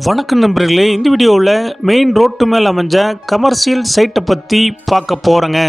வணக்கம் நண்பர்களே இந்த வீடியோவில் மெயின் ரோட்டு மேல் அமைஞ்ச கமர்ஷியல் சைட்டை பற்றி பார்க்க போகிறேங்க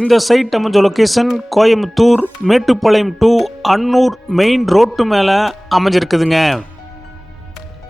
இந்த சைட் அமைஞ்ச location Coimbatore Mettupalayam to Annur main road மேலே அமைஞ்சிருக்குதுங்க.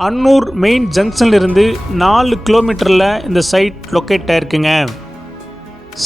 அன்னூர் மெயின் ஜங்ஷன்லேருந்து நாலு கிலோமீட்டரில் இந்த சைட் லொக்கேட் ஆயிருக்குங்க.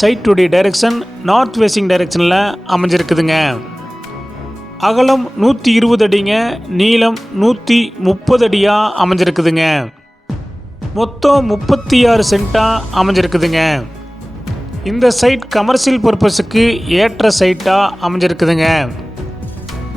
சைட்டுடைய டைரெக்ஷன் நார்த் வெஸ்டிங் டைரெக்ஷனில் அமைஞ்சிருக்குதுங்க. அகலம் நூற்றி இருபது அடிங்க நீளம் நூற்றி முப்பது அடியாக அமைஞ்சிருக்குதுங்க. மொத்தம் முப்பத்தி ஆறு சென்ட்டாக அமைஞ்சிருக்குதுங்க. இந்த சைட் கமர்ஷியல் பர்பஸுக்கு ஏற்ற சைட்டாக அமைஞ்சிருக்குதுங்க.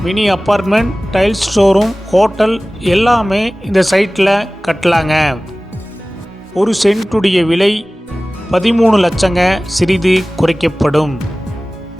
Mini apartment tiles storeroom hotel எல்லாமே இந்த சைட்டில் கட்டலாங்க. ஒரு சென்ட்டுடைய விலை பதிமூணு லட்சங்க சிறிது குறைக்கப்படும்.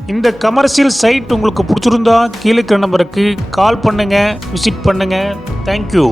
இந்த கமர்ஷியல் சைட் உங்களுக்கு பிடிச்சிருந்தா கீழே இருக்கிற நம்பருக்கு கால் பண்ணுங்கள் விசிட் பண்ணுங்கள் தேங்க்யூ